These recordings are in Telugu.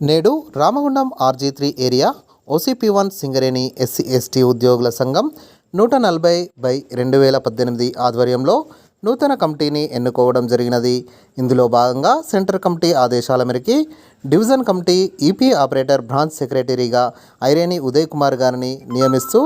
నేడు Ramagundam RG three area OCP one Singareni SC ST ఉద్యోగుల సంఘం నూట నలభై బై రెండు వేల పద్దెనిమిది ఆధ్వర్యంలో నూతన కమిటీని ఎన్నుకోవడం జరిగినది. ఇందులో భాగంగా సెంటర్ కమిటీ ఆదేశాల మేరకి division committee EP operator branch సెక్రటరీగా ఐరేని ఉదయ్ కుమార్ గారిని నియమిస్తూ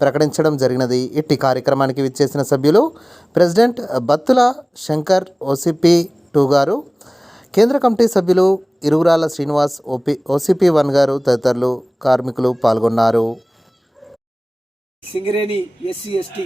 ప్రకటించడం జరిగినది. ఇట్టి కార్యక్రమానికి విచ్చేసిన సభ్యులు president Battula Shankar OCP two గారు కేంద్ర కమిటీ సభ్యులు ఇరువురాల శ్రీనివాస్ ఓపి ఓసిపి వన్ గారు తదితరులు కార్మికులు పాల్గొన్నారు. సింగరేణి ఎస్సీ ఎస్టీ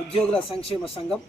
ఉద్యోగుల సంక్షేమ సంఘం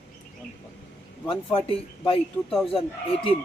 one forty by two thousand eighteen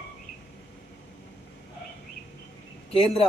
కేంద్ర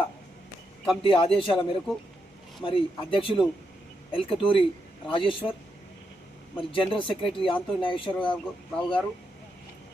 కమిటీ ఆదేశాల మేరకు మరి అధ్యక్షులు ఎల్కటూరి రాజేశ్వర్ మరి జనరల్ సెక్రటరీ ఆంతోని నాగేశ్వరరావు రావు గారు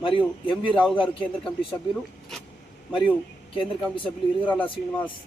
మరియు ఎంవి రావు గారు కేంద్ర కమిటీ సభ్యులు మరియు కేంద్ర కమిటీ సభ్యులు ఇరుగురాల శ్రీనివాస్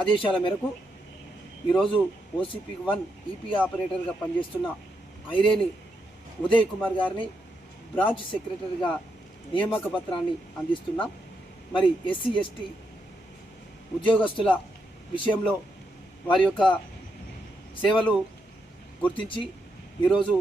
ఆదేశాల మేరకు ఈరోజు ఓసీపీ వన్ ఈపీ ఆపరేటర్గా పనిచేస్తున్న ఐరేని ఉదయ్ కుమార్ గారిని బ్రాంచ్ సెక్రటరీగా నియామక పత్రాన్ని అందిస్తున్నాం. మరి ఎస్సీ ఎస్టీ ఉద్యోగస్తుల విషయంలో వారి యొక్క సేవలు గుర్తించి ఈరోజు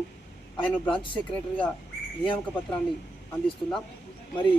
ఆయన బ్రాంచ్ సెక్రటరీగా నియామక పత్రాన్ని అందిస్తున్నాం. మరి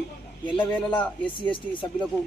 ఎల్లవేళలా ఎస్సీ ఎస్టీ సభ్యులకు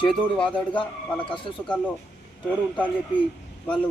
చేదోడు వాదాడుగా వాళ్ళ కష్ట సుఖాల్లో తోడు ఉంటా అని చెప్పి వాళ్ళు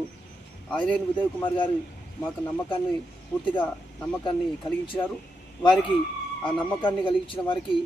ఐరేన్ ఉదయ్ కుమార్ గారు మాకు నమ్మకాన్ని పూర్తిగా నమ్మకాన్ని కలిగించినారు. వారికి ఆ నమ్మకాన్ని కలిగించిన వారికి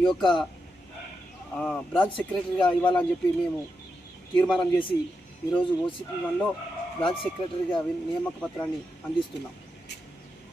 ఈ యొక్క బ్రాంచ్ సెక్రటరీగా ఇవ్వాలని చెప్పి మేము తీర్మానం చేసి ఈరోజు ఓసీపీ వన్లో బ్రాంచ్ సెక్రటరీగా నియామక పత్రాన్ని అందిస్తున్నాం.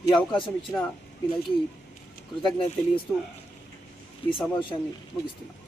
ఈ అవకాశం ఇచ్చిన వీళ్ళకి కృతజ్ఞత తెలియజేస్తూ ఈ సమావేశాన్ని ముగిస్తున్నాను